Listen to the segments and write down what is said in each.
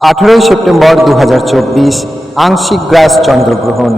আঠেরোই সেপ্টেম্বর দু হাজার চব্বিশ, আংশিক গ্রাস চন্দ্রগ্রহণ।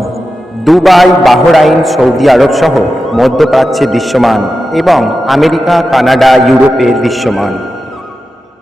দুবাই, বাহরাইন, সৌদি আরব সহ মধ্যপ্রাচ্যে দৃশ্যমান এবং আমেরিকা, কানাডা, ইউরোপে দৃশ্যমান।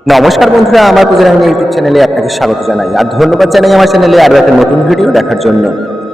নমস্কার বন্ধুরা, আমার পুজোরাহিনী ইউটিউব চ্যানেলে আপনাকে স্বাগত জানাই আর ধন্যবাদ জানাই আমার চ্যানেলে আরও একটা নতুন ভিডিও দেখার জন্য।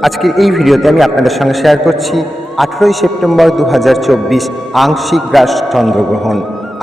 আজকে এই ভিডিওতে আমি আপনাদের সঙ্গে শেয়ার করছি আঠেরোই সেপ্টেম্বর দু হাজার চব্বিশ আংশিক গ্রাস চন্দ্রগ্রহণ।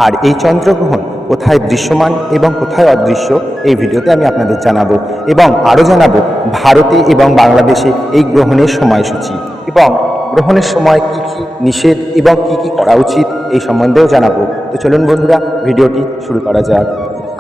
আর এই চন্দ্রগ্রহণ কোথায় দৃশ্যমান এবং কোথায় অদৃশ্য এই ভিডিওতে আমি আপনাদের জানাব এবং আরও জানাব ভারতে এবং বাংলাদেশে এই গ্রহণের সময়সূচি এবং গ্রহণের সময় কি কি নিষেধ এবং কি কি করা উচিত এই সম্বন্ধেও জানাব। তো চলুন বন্ধুরা, ভিডিওটি শুরু করা যাক।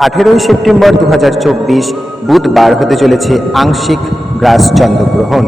আঠেরোই সেপ্টেম্বর দু হাজার চব্বিশ, বুধবার হতে চলেছে আংশিক গ্রাস চন্দ্রগ্রহণ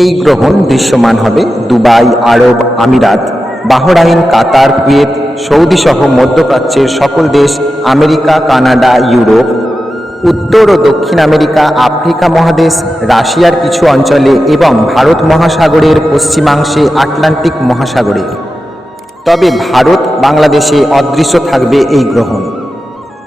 এই গ্রহণ দৃশ্যমান হবে দুবাই, আরব আমিরাত বাহরাইন, কাতার, কুয়েত, সৌদি সহ মধ্যপ্রাচ্যের সকল দেশ, আমেরিকা, কানাডা, ইউরোপ, উত্তর ও দক্ষিণ আমেরিকা, আফ্রিকা মহাদেশ, রাশিয়ার কিছু অঞ্চলে এবং ভারত মহাসাগরের পশ্চিমাংশে আটলান্টিক মহাসাগরে। তবে ভারত বাংলাদেশে অদৃশ্য থাকবে এই গ্রহণ।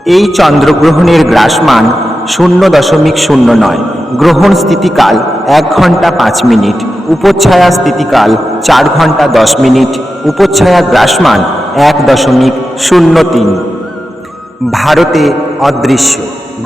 এই চন্দ্রগ্রহণের গ্রাসমান শূন্য দশমিক শূন্য নয়। গ্রহণ স্থিতিকাল এক ঘণ্টা পাঁচ মিনিট, উপচ্ছায়া স্থিতিকাল চার ঘণ্টা দশ মিনিট, উপচ্ছায়া গ্রাসমান এক দশমিক শূন্য তিন। ভারতে অদৃশ্য।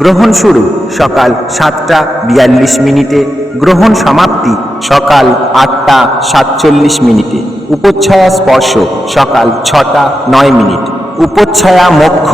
গ্রহণ শুরু সকাল সাতটা বিয়াল্লিশ মিনিটে, গ্রহণ সমাপ্তি সকাল আটটা সাতচল্লিশ মিনিটে, উপচ্ছায়া স্পর্শ সকাল ছটা নয় মিনিট, উপচ্ছায়া মোক্ষ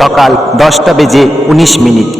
সকাল দশটা বেজে উনিশ মিনিট।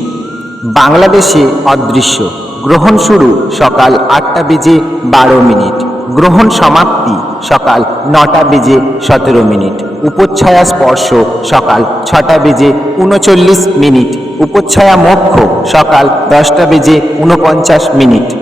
বাংলাদেশে অদৃশ্য। গ্রহণ শুরু সকাল আটটা বেজে বারো মিনিট। গ্রহণ সমাপ্তি সকাল নটা বেজে সতেরো মিনিট। উপচ্ছায়া স্পর্শ সকাল ছটা বেজে উনচল্লিশ মিনিট। উপচ্ছায়া মোক্ষ সকাল দশটা বেজে উনপঞ্চাশ মিনিট।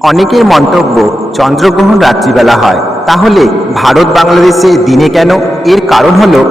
অনেকের মন্তব্য, চন্দ্রগ্রহণ রাত্রিবেলা হয়। তাহলে ভারত বাংলাদেশে দিনে কেন? এর কারণ হলো,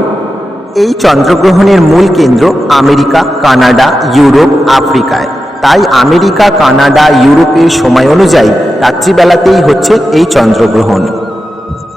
এই চন্দ্রগ্রহণের মূল কেন্দ্র আমেরিকা, কানাডা, ইউরোপ, আফ্রিকায়। তাই আমেরিকা, কানাডা, ইউরোপের সময় অনুযায়ী রাত্রিবেলাতেই হচ্ছে এই চন্দ্রগ্রহণ।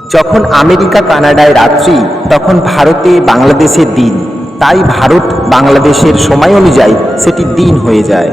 যখন আমেরিকা, কানাডায় রাত্রি, তখন ভারতে বাংলাদেশে দিন। তাই ভারত বাংলাদেশের সময় অনুযায়ী সেটি দিন হয়ে যায়।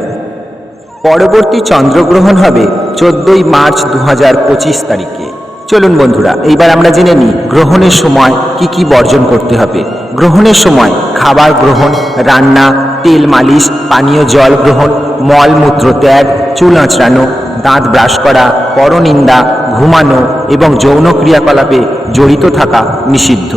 পরবর্তী চন্দ্রগ্রহণ হবে চোদ্দই মার্চ দু হাজার পঁচিশ তারিখে। চলুন বন্ধুরা, এইবার আমরা জেনে নিই গ্রহণের সময় কি কি বর্জন করতে হবে। গ্রহণের সময় খাবার গ্রহণ, রান্না, তেল মালিশ, পানীয় জল গ্রহণ মলমূত্র ত্যাগ, চুল আঁচড়ানো, দাঁত ব্রাশ করা, পরনিন্দা, ঘুমানো এবং যৌন ক্রিয়াকলাপে জড়িত থাকা নিষিদ্ধ।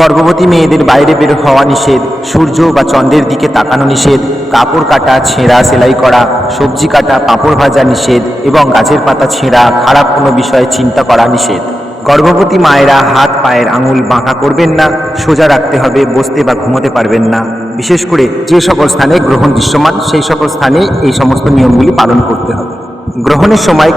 গর্ভবতী মেয়েদের বাইরে বের হওয়া নিষেধ, সূর্য বা চন্দ্রের দিকে তাকানো নিষেধ, কাপড় কাটা, ছেঁড়া, সেলাই করা, সবজি কাটা, পাঁপড় ভাজা নিষেধ এবং গাছের পাতা ছেঁড়া খারাপ কোনো বিষয়ে চিন্তা করা নিষেধ। গর্ভবতী মায়েরা হাত, পায়ের আঙুল বাঁকা করবেন না, সোজা রাখতে হবে, বসতে বা ঘুমোতে পারবেন না। বিশেষ করে যে সকল স্থানে গ্রহণ দৃশ্যমান, সেই সকল স্থানে এই সমস্ত নিয়মগুলি পালন করতে হবে। গ্রহণের সময়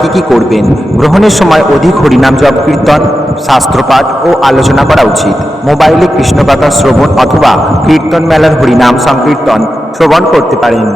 কি কি করবেন? গ্রহণের সময় অধিক হরিনাম জপ, কীর্তন, শাস্ত্রপাঠ ও আলোচনা করা উচিত। মোবাইলে কৃষ্ণকথা শ্রবণ অথবা কীর্তন মেলার হরিনাম সংকীর্তন শ্রবণ করতে পারেন।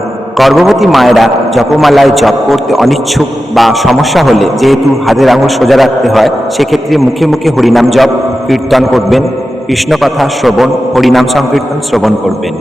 গর্ভবতী মায়েরা জপমালায় জপ করতে অনিচ্ছুক বা সমস্যা হলে যেহেতু হাতের আঙুল সোজা রাখতে হয়, সেক্ষেত্রে মুখে মুখে হরিনাম জপ, কীর্তন করবেন। কৃষ্ণকথা শ্রবণ, হরিনাম সংকীর্তন শ্রবণ করবেন।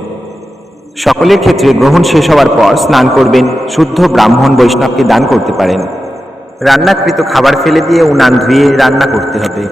সকলের ক্ষেত্রে গ্রহণ শেষ হওয়ার পর স্নান করবেন, শুদ্ধ ব্রাহ্মণ বৈষ্ণবকে দান করতে পারেন। রান্নাকৃত খাবার ফেলে দিয়ে উনান ধুয়ে রান্না করতে হবে।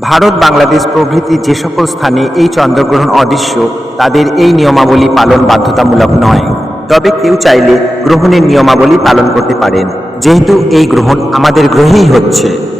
ভারত, বাংলাদেশ প্রভৃতি যে সকল স্থানে এই চন্দ্রগ্রহণ অদৃশ্য, তাদের এই নিয়মাবলী পালন বাধ্যতামূলক নয়। তবে কেউ চাইলে গ্রহণের নিয়মাবলী পালন করতে পারেন। যেহেতু এই গ্রহণ আমাদের গ্রহেই হচ্ছে।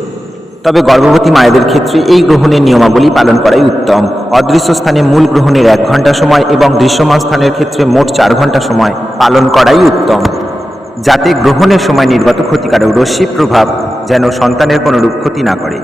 তবে গর্ভবতী মায়েদের ক্ষেত্রে এই গ্রহণের নিয়মাবলী পালন করাই উত্তম। অদৃশ্য স্থানে মূল গ্রহণের এক ঘণ্টা সময় এবং দৃশ্যমান স্থানের ক্ষেত্রে মোট চার ঘণ্টা সময় পালন করাই উত্তম। যাতে গ্রহণের সময় নির্গত ক্ষতিকারক রশ্মি প্রভাব যেন সন্তানের কোনো রূপ ক্ষতি না করে।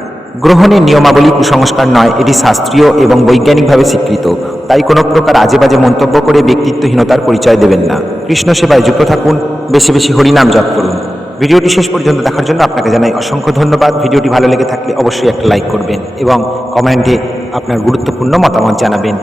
গ্রহণের নিয়মাবলী কুসংস্কার নয়, এটি শাস্ত্রীয় এবং বৈজ্ঞানিকভাবে স্বীকৃত। তাই কোনো প্রকার আজে বাজে মন্তব্য করে ব্যক্তিত্বহীনতার পরিচয় দেবেন না। কৃষ্ণ সেবায় যুক্ত থাকুন, বেশি বেশি হরিনাম জপ করুন। ভিডিওটি শেষ পর্যন্ত দেখার জন্য আপনাকে জানাই অসংখ্য ধন্যবাদ। ভিডিওটি ভালো লেগে থাকলে অবশ্যই একটা লাইক করবেন এবং কমেন্টে আপনার গুরুত্বপূর্ণ মতামত জানাবেন।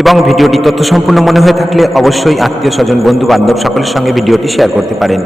এবং ভিডিওটি তথ্য সম্পূর্ণ মনে হয়ে থাকলে অবশ্যই আত্মীয় স্বজন বন্ধু বান্ধব সকলের সঙ্গে ভিডিওটি শেয়ার করতে পারেন।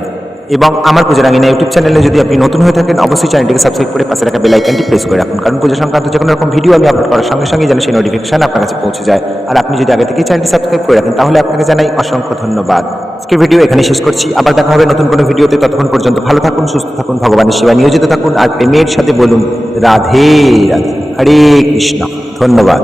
এবং আমার পূজা রাঙিনা ইউটিউব চ্যানেলে যদি আপনি নতুন হয়ে থাকেন, অবশ্যই চ্যানেলটিকে সাবস্ক্রাইব করে পাশে রাখা বেল আইকনটি প্রেস করে রাখুন। কারণ পূজা সংক্রান্ত যে কোনো রকম ভিডিও আমি আপলোড করার সঙ্গে সঙ্গে যেন সেই নোটিফিকেশন আপনার কাছে পৌঁছে যায়। আর আপনি যদি আগে থেকে চ্যানেলটি সাবস্ক্রাইব করে রাখেন, তাহলে আপনাকে জানাই অসংখ্য ধন্যবাদ। আজকের ভিডিও এখানে শেষ করছি। আবার দেখা হবে নতুন কোনো ভিডিওতে ততক্ষণ পর্যন্ত ভালো থাকুন, সুস্থ থাকুন, ভগবানের সেবা নিয়োজিত থাকুন। আর প্রেমের সাথে বলুন, রাধে রাধে, হরে কৃষ্ণ। ধন্যবাদ।